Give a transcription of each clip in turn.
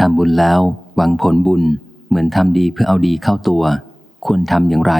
ทำบุญแล้วหวังผลบุญเหมือนทำดีเพื่อเอาดีเข้าตัว ควรทำอย่างไร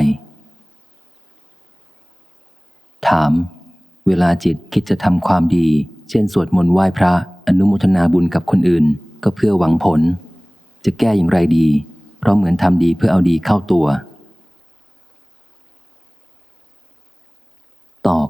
ถาม เวลาจิตคิดจะทำความดี เช่นสวดมนต์ไหว้พระอนุโมทนาบุญกับคนอื่น ก็เพื่อหวังผล จะแก้อย่างไรดี เพราะเหมือนทำดีเพื่อเอาดีเข้าตัว ตอบ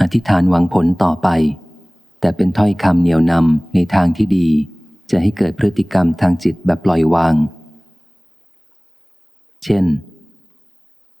อธิษฐานหวังผลต่อไป แต่เป็นถ้อยคำเหนียวนำในทางที่ดี จะให้เกิดพฤติกรรมทางจิตแบบปล่อยวาง เช่น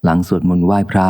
หลังสวดมนต์ไหว้พระ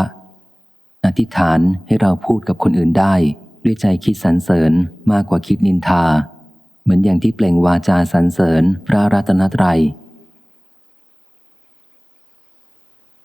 อธิษฐานให้เราพูดกับคนอื่นได้ ด้วยใจคิดสรรเสริญมากกว่าคิดนินทา เหมือนอย่างที่เปล่งวาจาสรรเสริญพระรัตนตรัย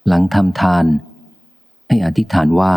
หลังทำทาน ให้อธิษฐานว่า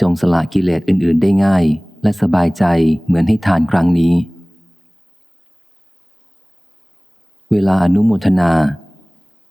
จงสละกิเลสอื่น ๆ ได้ง่าย และสบายใจเหมือนให้ทานครั้งนี้ เวลาอนุโมทนา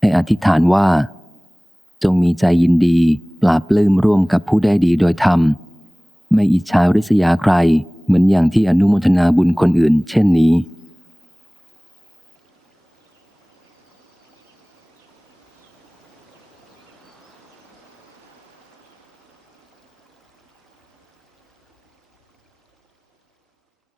ให้อธิษฐานว่า จงมีใจยินดีปราบลื้มร่วมกับผู้ได้ดีโดยธรรม ไม่อิจฉาริษยาใครเหมือนอย่างที่อนุโมทนาบุญคนอื่น เช่นนี้